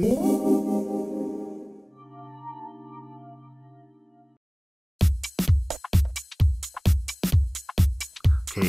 Okay,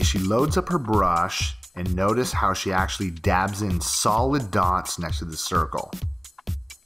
she loads up her brush and notice how she actually dabs in solid dots next to the circle.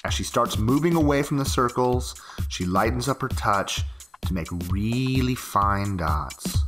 As she starts moving away from the circles, she lightens up her touch to make really fine dots.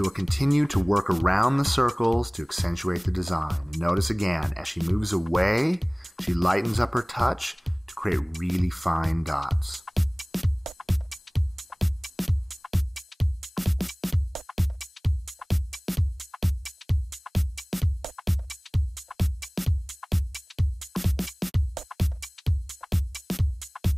She will continue to work around the circles to accentuate the design. And notice again, as she moves away, she lightens up her touch to create really fine dots.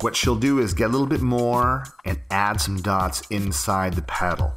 What she'll do is get a little bit more and add some dots inside the petal.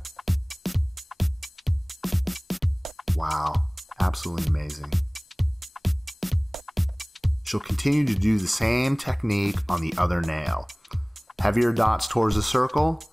Wow, absolutely amazing. She'll continue to do the same technique on the other nail. Heavier dots towards the circle,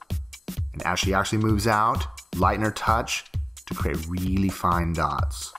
and as she actually moves out, lighten her touch to create really fine dots.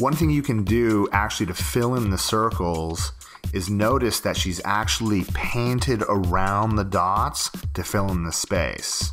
One thing you can do actually to fill in the circles is notice that she's actually painted around the dots to fill in the space.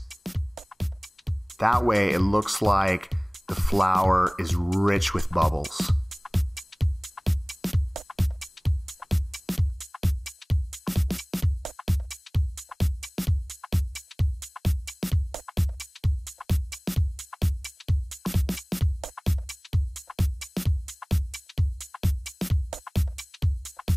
That way it looks like the flower is rich with bubbles.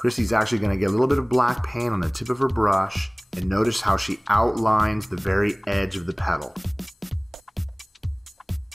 Christie's actually going to get a little bit of black paint on the tip of her brush and notice how she outlines the very edge of the petal.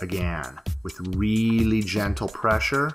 Again, with really gentle pressure,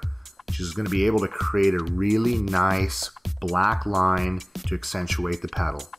she's going to be able to create a really nice black line to accentuate the petal.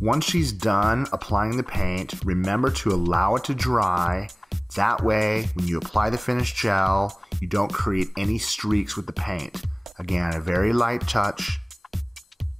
Once she's done applying the paint, remember to allow it to dry. That way, when you apply the finished gel, you don't create any streaks with the paint. Again, a very light touch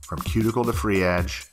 from cuticle to free edge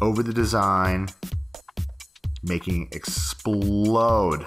over the design, making explode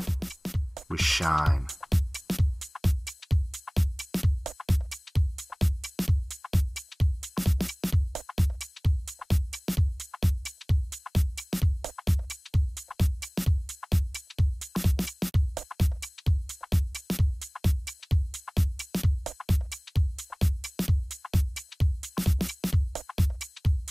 with shine.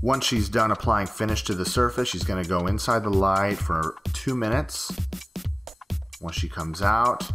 Once she's done applying finish to the surface, she's going to go inside the light for two minutes. Once she comes out,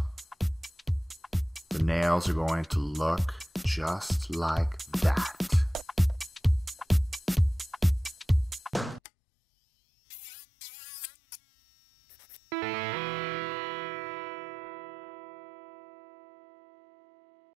the nails are going to look just like that.